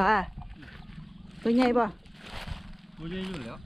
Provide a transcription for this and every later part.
ปลาตัวใหญ่บ่ตัวใหญ่อยู่แล้ว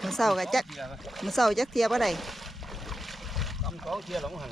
มือเศร้ากับจักมือเศร้าจักเทียบ่ได้ตำสองเทียหลงหัน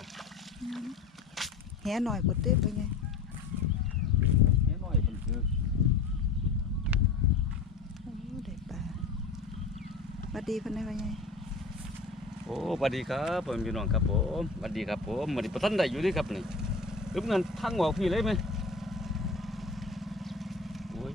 แหหน่อยพุดเด้ตัวใหญ่นี่น้อยเป็นคือโอ้ได้ปลาสวัสดีเพิ่นได้บ่ใหญ่โอ้สวัสดีครับผมพี่น้องครับผมสวัสดีครับผมวันนี้ประทันได้อยู่ด้วยครับนี่ รึเงินทั้งหัวพี่เลยไหมโอ้ย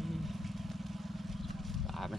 ตายไหม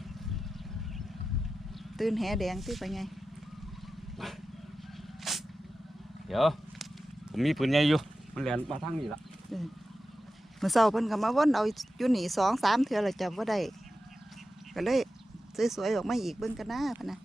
ตื่นแหแดงติบ่ใหญ่เดี๋ยว ผมมีปืนใหญ่อยู่ มันแหลนมาทางนี้ละมือเศร้าเพิ่นก็มาวนเอาอยู่นี่สองสามเทื่อแล้วจำบ่ได้ก็เลยสวยๆออกมาอีกเบิ่งกันหน้าพะนะ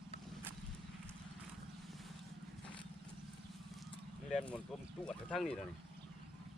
มันแหลนหมดผมตรวจไปทางนี้แล้วนี่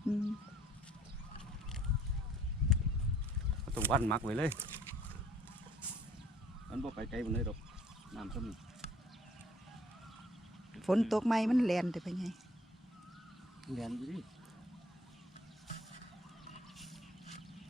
อืมเอาตรงวันมักไว้เลย มันบ่ไปไกลมันเลยดอกน้ำซ้ำนี่ฝนตกไหมมันแลนแต่บ่ใหญ่แหลนอยู่ดิ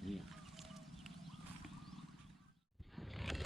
นี่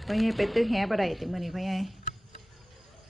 บ่ใหญ่ไปตึกแหบ่ได้แต่มื้อนี้บ่ใหญ่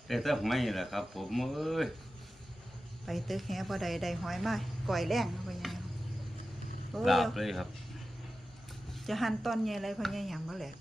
แต่ถ้าไม่แหละครับ ผมเอ้ยไปตึกแหบ่ได้ได้หอยมาก่อยแรงเอาบ่ใหญ่โอ้ย ลาบเลยครับ จะหั่นตอนใหญ่ไรพ่อใหญ่หยังบ่แหลก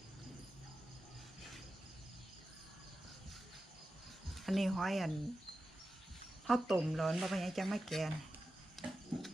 อันนี้หอยอันเฮาต้มร้อนบ่พ่อใหญ่จังไม่แกน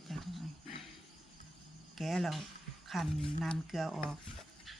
จังไงแกะแล้วคั่นน้ำเกลือออก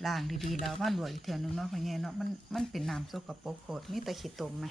ล้างดีๆแล้วมาลวกอีกเทื่อนึงเนาะพ่อใหญ่เนาะมันมันเป็นน้ำสกปรกโคตรมีแต่ขี้ตมไหม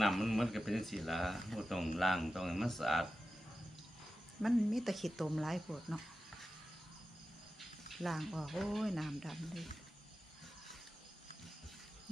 น้ำมันเหมือนกับเป็นสีละเราต้องล้างต้องให้มันสะอาด มันมีต่ขี้ตมหลายโพดเนาะล้างออก โอ้ยน้ำดำเลย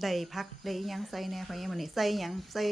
ได้พักได้ยังใส่แน่พ่อใหญ่มันนี่ใส่ยังใส่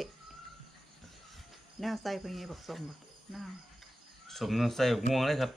แนวใส่พ่อใหญ่บอกสมบักน้าสมน้ำใส่บักม่วงเลยครับ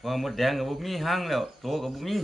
พราะว่ามดแดงกับบุมีห้างแล้วโตกับบุมี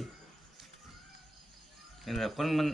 นี่แหละคนมัน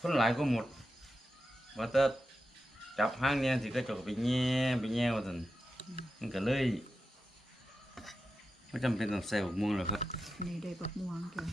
คนหลายก็หมดว่าแต่จับห้างเนี่ยสิก็จะไปแง่ไปแง่ว่าสันมันก็เลย ไม่จำเป็นต้องใส่บักม่วงหรอกครับนี่ได้บักม่วงจ้ะ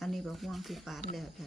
อันนี้บักม่วงที่ฝานแล้วจ้ะ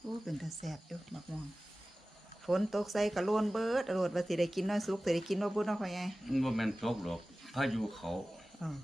โอ้เป็นตาแสบอยู่บักม่วงฝนตกใส่กระโลนเบิดอรดว่าสิได้กินน้อยสุกสิได้กินว่าบุญเนาะพ่อใหญ่มันบ่แม่นตกดอกพายุเขาเออ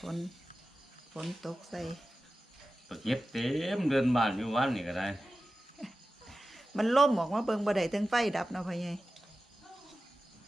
ฝนฝนตกใส่ตะเก็บเต็มเดินบ้านอยู่วันนี่ก็ได้ มันล่มออกมาเบิ่งบ่ได้ถึงไฟดับเนาะพ่อใหญ่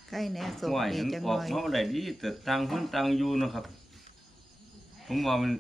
ใกล้แหน่สมว่าดีเห็นจังอหอน่กอยมาได้ดีแต่ต่างคนต่างอยู่เนาะครับ ผมว่ามัน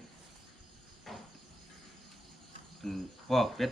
มันพวกเป็ด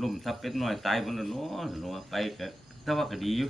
ลุ่มทับเป็ดน้อยตายบนนั้นเนาะเนาะไปก็แต่ว่าก็ดีอยู่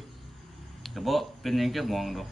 แต่บ่เป็นหยังจะมองดอก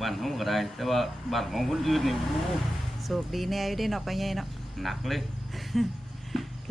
บ้านเฮาก็ได้ แต่ว่าบ้านของคนอื่นนี่โอ้โชคดีแน่อยู่เด้เนาะพ่อใหญ่เนาะหนักเลย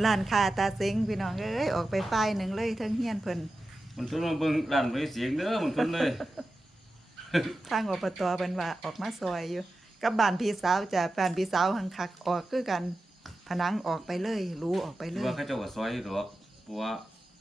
ร้านค้าตาเซ็งพี่น้องเอ้ยออกไปป้ายหนึ่งเลยเทั้งเฮียนเพิ่น มันทนมาเบิ่งร้านไว้เสียงเด้อมันทนเลย ทางอบตเพิ่นว่าออกมาซอยอยู่ กับบ้านพี่สาวจ้ะบ้านพี่สาวหังคักออกคือกันผนังออกไปเลยรูออกไปเลว่ายเขาเจ้าก็ซอยอยู่ดอกเพราะว่า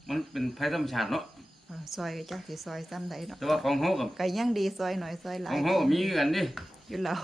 มันเป็นภัยธรรมชาติเนาะเออซอยจักสิซอยซ้ำใดเนาะแต่ว่าของเฮากับก็ยังดีซอยหน่อยซอยหลาขยองเฮาก็มีคือกันดิอยู่แล้ว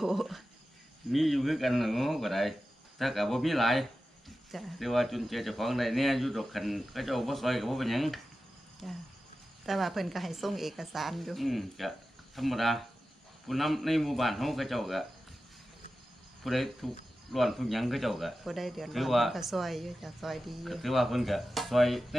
มีอยู่คือกันของเฮาก็ได้ถ้าก็บ่มีหลายจ้ะแต่ว่าจนเจอเจ้าของได้เนี่ยอยู่ดอกคันเขาเจ้าบ่ซอยก็บ่เป็นหยัง จ้ะ แต่ว่าเพิ่นก็ให้ส่งเอกสารอยู่อืมก็ธรรมดาผู้นำในหมู่บ้านเฮาเขาเจ้าก็ผู้ใดทุกข์ร้อนทุกหยังเขาเจ้าก็ บ่ได้เดือดถืร้ออนว่าก็ซอยอยู่จ้ะซอยดีอก็ยู่ถือว่าเพิ่นก็ซอยใน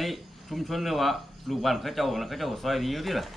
ชุมชนเลยว่าลูกบ้านเขาเจ้าน่ะเขาเจ้าก็ซอยดีอยู่ติล่ะ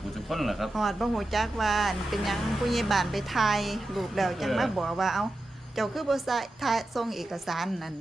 ผู้ทุกคนล่ะครับ ฮอดบ่ฮู้จักว่าอันเป็นหยังผู้ใหญ่บ้านไปถ่ายรูปแล้วจังมาเออ บอกว่าเอ้าเจ้าคือบ่ใส่ถ่ายส่งเอกสารนั่น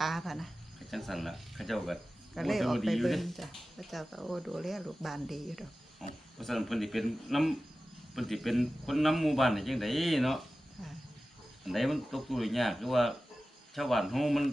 อาพะนะ ก็จังซั่นล่ะเขาเจ้าก็ ก็เลยออกไปดีอยู่เบิ่เด้งจ้ะพระเจ้าก็โอ้ดูแลลูกบ้านดีอยู่ดอกเอ้าเพราะฉะนั้นเพิ่นสิเป็นน้ำเพิ่นสิเป็นคนนำหมู่บ้านได้จังไดเนาะค่ะอันใดมันตกตุยยากคือว่าชาวบ้านเฮามัน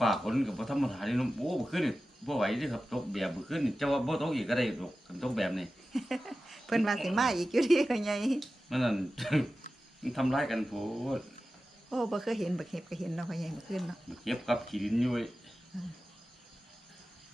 ฝากคนกับบ่ธรรมดานี่เนาะโอ้บ่ขึ้นนี่บ่ไหวเด้ครับตกแบบบ่ขึ้นนี่เจ้าว่าบ่ตกอีกก็ได้ดอกคันตกแบบนี้เพิ่นว่าสิมาอีกอยู่ที่ก็ใหญ่มันนั่น มันทำร้ายกันโพดโอ้บ่เคยเห็นบักเห็บก็เห็นเนาะพ่อใหญ่เมื่อคืนเนาะมาเก็บกับขี้ดินอยู่ไว้ อ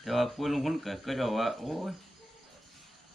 แต่ว่าผู้ลงคนเก็ก็จะว่า โอ้ย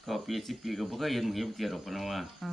ก็ปีสิบปีก็บ่เคยเห็นหมูเห็นเตียดอกปานว่าอ่า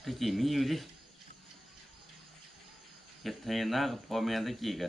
แตะกี้มีอยู่ดิเฮ็ดให้นากับพ่อแม่ตะกี้ก็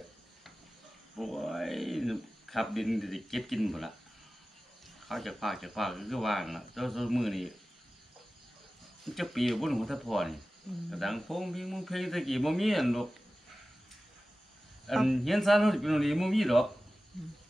โอ้ยขับดินได้เก็บกินหมดละเขาจะพากจะพากก็คือว่างละแต่ว่าซุมื้อนี้มันจะปีบ่รู้ถ้าพ่อนี่ อืม กระดังพงพิงมึงเพลงตะกี้บ่มีอันดอกอันเฮียนซ่านเฮาสิเป็นอันนี้บ่มีดอกว่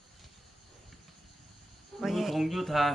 าอยู่ไงทงอยู่ทา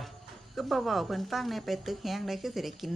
ก็บ่เว้าเพิ่นฟังในไปตึกแฮงได้คือสิได้กิน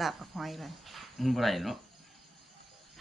ลาบกับหอยไปมันบ่ได้เนาะ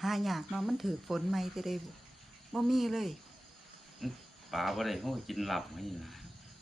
หายากเนาะมันถือฝนใหม่สิได้บ่บ่มีเลยปลาบ่ได้เฮาก็กินหลับให้นะ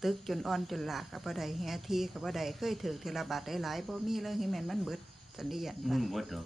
ตึกจนอ่อนจนหลากก็บ่ได้แฮทีก็บ่ได้เคยถือเทอละบาทได้หลายบ่มีเลยให้แม่นมันเบิดสันเดียนมันบ่ดอก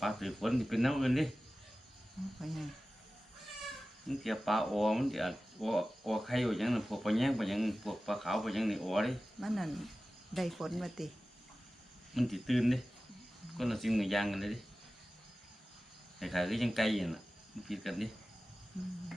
ปลาตือฝนนี่เป็นแนวอื่นเดิว่าไง มันเกี่ยปลาออมันสิอาจออออไข่อยู่หยังนั่นพวกปลาแยงปลาหยังพวกปลาขาวปลาหยังนี่ออเดิมันนั่นได้ฝนมาติ มันสิตื่นเดิคนละสิ่งละอย่างกันเลยเดิคล้ายๆคือจังไก่นั่นน่ะมันผิดกันเดิอืม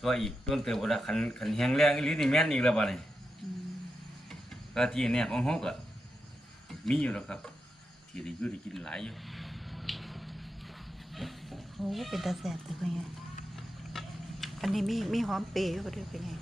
ตัวอีกต้นเติบบ่ได้คันคันแห้งแรงอีหลีนี่แม่นอีกแล้วบัดนี้อืมก็ที่เนี่ยของเขาก็มีอยู่แล้วครับ ที่ได้อยู่ได้กินหลายอยู่ โอ้เป็นตาแสบแต่เป็นไงอันนี้มีมีหอมเปรย์อยู่บ่ด้วยเป็นไง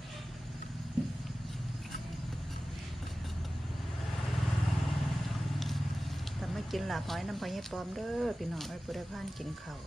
แต่ไม่กินลาบหอยน้ำพอยายปลอมเด้อพี่น้องไอ้ผู้ได้ผ่านกินข้าว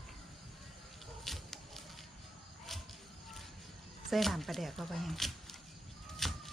ใส่น้ำปลาแดกเข้าไปไง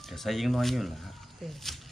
แต่ใส่ยังน้อยอยู่ล่ะครับเด้ออีหอ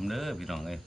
มเด้อพี่น้องเอ้ย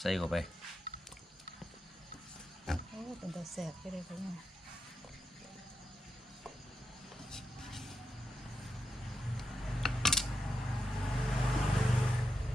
ใส่เข้าไปโอ้เป็นตาแสบก็ได้เป็นไง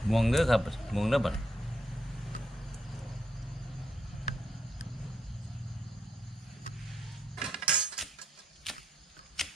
ม่วงเด้อครับม่วงเด้อบัด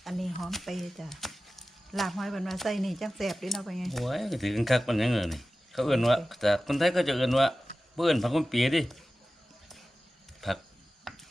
อันนี้หอมเปรย์จ้ะ ลาบหอยเป็นมาใส่นี่จังแสบด้วยเนาะเป็นไงโอ้ยก็ถือกันคักปานหยังเลยนี่เขาเอิ้นว่าแต่คนไทยก็จะเอิ้นว่าบ่เอิ้นผักคนเปียดิผัก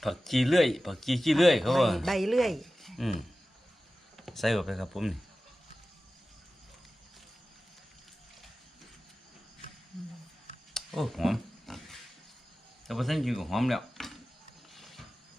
ผักชีเลื่อยผักชีขี้เลื่อยเขาว่าใบใบเลื่อย อืมใส่เข้าไปครับผมนี่โอ้หอมแต่พอท่านกินก็หอมแล้ว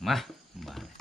มาบ้าดแต่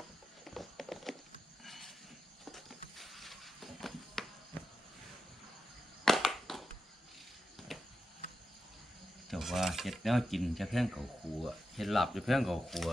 ว่าเห็ดแนวกินจะแพงเก่าครัวเห็ดหลับจะแพงเก่าครัว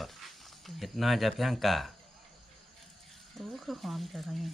เห็ดหน้าจะแพงกาโอ้คือหอมจ้ะเป็นไง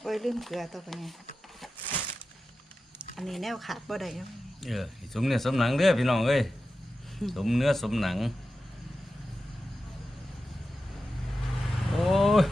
โอ้ยลืมเกลือตัวเป็นไงอันนี้แนวขาดบ่ได้เนาะ เออสมเนื้อสมหนังเด้อพี่น้องเอ้ย สมเนื้อสมหนัง โอ้ย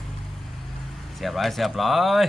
เสียบหลายเสียบหลาย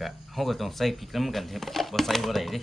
กะเขาก็ต้องใส่พริกน้ำกันเถอะบ่ใส่บ่ได้ดิ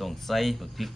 ต้องใส่พริก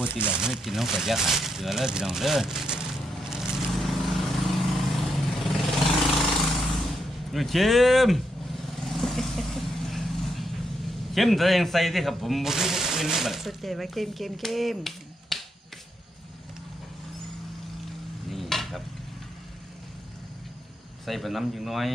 พูดทีหลังไม่กินน้องกระยาขาดเสือแล้วพี่น้องเด้อดูชิมชิมตัวเองใส่ที่ครับผมบ่คือพวกอื่นนี่บัดสุดใจไว้เค็มเค็มเค็มนี่ครับ ใส่เป็นน้ำจังน้อย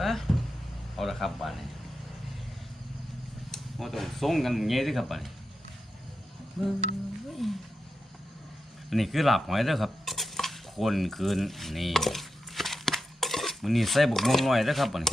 นะเอาละครับบ้านนี้ เราต้องส่งกันเงี้ยด้วยครับบ้านนี้เบิ่งอันนี้คือหลาบหอยเด้อครับ คนคืนนี่มื้อนี้ใส่บุกม่วงน้อยเด้อครับอันนี้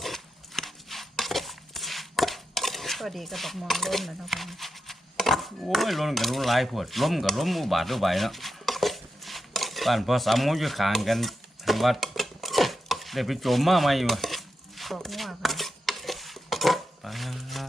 ก็ดีกับบักมองล้นแล้วเนาะพ่อใหญ่โอ้ยล้นกันล้นหลายพวดล้มกับล้มอุบาทอุบายเนาะบ้านพอสามโมงอยู่ขางกันให้วัด ได้ไปโจมมาใหม่อยู่วะขอกงัวค่ะ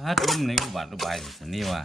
าดล้มในอุบาทอุบายสินี่ว่า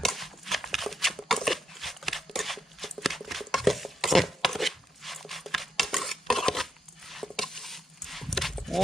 โอ้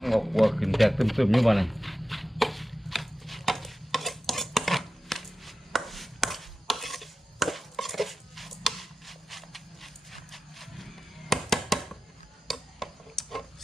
มันก็กลัวขึ้นแตกตึมๆอยู่บ่นี่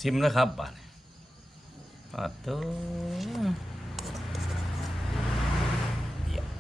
ซิมแล้วครับบ้าน ปาดตัว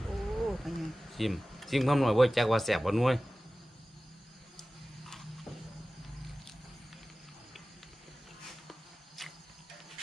โอ้พ่อใหญ่ซิมซิมคำหน่อยเว่าจักว่าแสบบ่นวย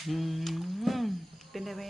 อืมเป็นได้ไหม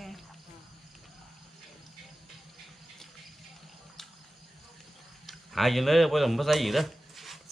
หาอยู่เลยบ่ต้องมาใส่อีกเด้อ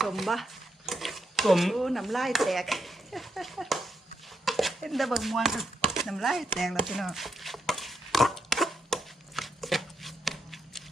สมปะต้มน้ำลายแตกเห็นแต่บักม่วงก็ น้ำลายแตกแล้วพี่น้อง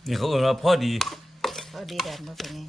นี่เขาเอิ้นว่าพอดีก็ดีแดดมาเป็นไง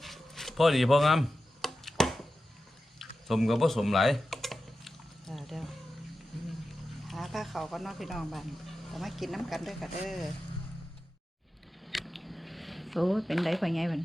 พอดีพองามสมกับบ่สมหลายเดี๋ยวเดี๋ยวหาผ้าเขาวก็นอกพี่น้องบ้านแต่มากินน้ำกันด้วยค่ะเด้อโอ้ยเป็นไรพ่อใหญ่บัน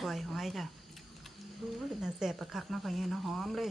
กล้วยหอยจ้ะโอ้ย เป็นตาแสบประคักเนาะพ่อใหญ่เนาะหอมเลย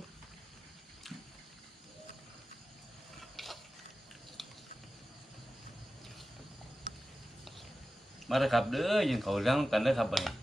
มาเด้อครับเด้อยินเขาเลี้ยงกันเด้อครับบัดนี้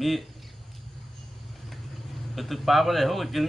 มีไปตึกปลาบ่ได้เขาก็กิน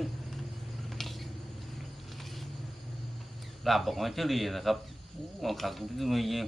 ลาบบอกหอยเชอรี่นะครับอู้เอาขักทุกที่มือยิง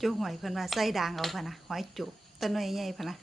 จูหอยเพิ่นว่าใส่ด่างเอาพะนะหอยจูบ ตะหน่วยใหญ่พะนะ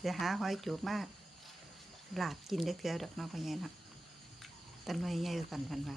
เดี๋ยวหาหอยจูบมากหลาบกินได้เถื่อดอกน้องพ่อใหญ่นะตะหน่วยใหญ่กันพันว่า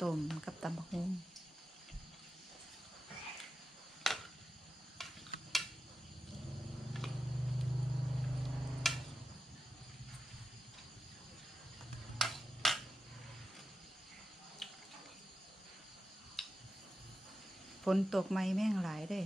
ต้มกับตำบักหุ่ง นตกไหมแม่งหลายเด้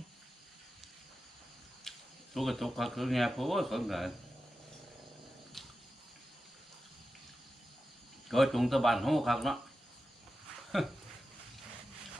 ทุกกระตุกพักคือไงเพราะว่าสงสารก็จงตะบานห้องคักเนาะ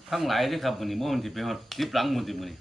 ทั้งหลายเด้อครับมื้อนี้บ่มันสิไปฮอด10หลังมื้อนี้มื้อนี้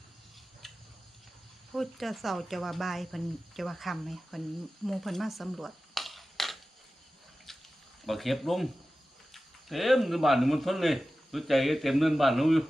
พูดจะเศร้าจะว่าบายเพิ่นจะว่าคำไหมเพิ่นหมู่เพิ่นมาสำรวจบ่เข็บลงเต็มในบ้านนี่มันทนเลยสุดใจเต็มเนินบ้านเฮาอยู่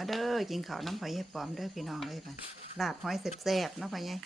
มาเด้อกินข้าวน้ำพอยายปอมเด้อพี่น้องเลยบัดลาบหอยแซ่บๆนาะพอยยา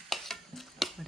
เอ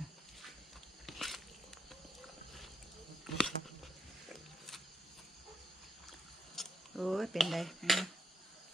โอ้ยเป็นได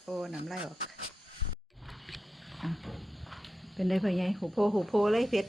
โอ้น้ำลายออกเป็นไดพ่อยายหูโพหูโพเลยเผ็ด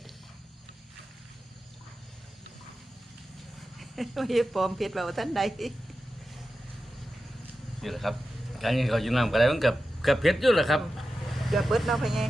พอยายปอมเผ็ดแบบท่านใดนี่แหละครับการกินข้าวกินน้ำก็ได้มันกับ กับเผ็ดอยู่แหละครับเกือบเบิดเนาะพ่อยาย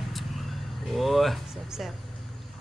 โอ้ยแซ่บ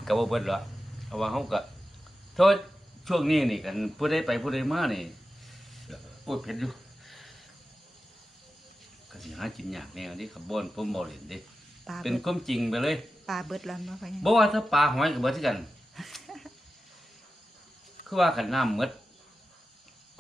ก็บ่เบิดหรอกเพราะว่าเฮาก็โทษช่วงนี้นี่กันผู้ใดไปผู้ใดมานี่โอ้ยเผ็ดอยู่ก็สิหากินยากแนวนี้ครับบ่นผมบ่เล่นเด้ๆปลาเป็นเบิดความจริงไปเลยปลาเบิดแล้วเนาะพ่อยายบ่ว่าถ้าปลาหอยก็เบิดคือกัน คือว่าขันน้ำหมด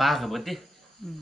ปลาก็เบิดดิอืม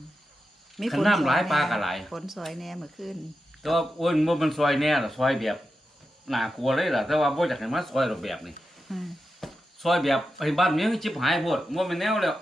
คันน้ำหลายฝนซอปลาก็หลาย ฝนซอยแหน่เมื่อคืน แต่ว่าโอ้ยบ่มันซอยแน่ล่ะซอยแบบน่ากลัวเลยล่ะแต่ว่าบ่อยากให้มาซอยดอกแบบนี้อืมซอยแบบไอ้บ้านเมียงจิบหายโพดบ่แม่นแนวแล้ว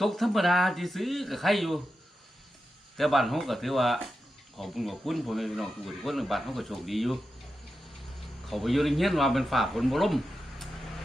ตกธรรมดาที่ซื้อก็ใครอยู่ แต่บ้านเฮาก็ถือว่าขอบคุณขอบคุณพ่อแม่พี่น้องทุกคนทุกคนบ้านเฮาก็โชคดีอยู่ เขาไปอยู่ในเฮียนว่าเป็นฝ่าฝนบ่ล่ม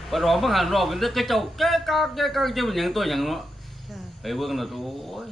บ่รอมาหันรอกันเด้อกระเจ้าแก้กากแก้กากจะเป็นหยังตัวหยังเนาะจ้าไปเบิ่งแล้วโอ้ย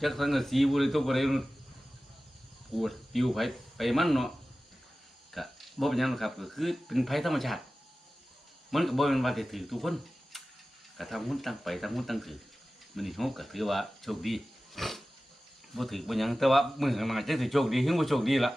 จักสังกะสีบ่ได้ตัวบ่ได้ปวดปิวไปไปมันเนาะก็บ่เป็นหยังหรอกครับก็คือเป็นภัยธรรมชาติ มันก็บ่แม่นว่าจะถือทุกคนก็ทำหุ้นตั้งไปทำหุ้นตั้งถือมันนี่เขาก็ถือว่าโชคดีบ่ถือบ่หยังแต่ว่ามือข้างหน้าจะถือโชคดีถึงบ่โชคดีละ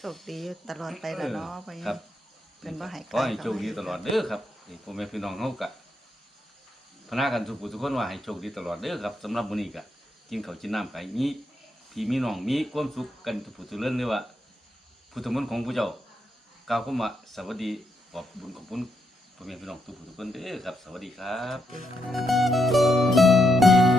โชคดีตลอดไปแล้วเนาะพ่อใหญ่ครับ เป็นบ่ให้ขอให้โชคดีตลอดเด้อครับนี่พ่อแม่พี่น้องเฮาก็พนากันทุกผู้ทุกคนว่าให้โชคดีตลอดเด้อครับสำหรับมื้อนี้ก็กินข้าวกินน้ำไปมี พี่มีน้องมีความสุขกันทุกผู้ทุเรื่องเลยว่าพุทธมนต์ของผู้เจ้ากล่าวคำว่าสวัสดีขอบบุญขอบคุณพ่อแม่พี่น้องทุกผู้ทุกคนเด้อครับ สวัสดีครับ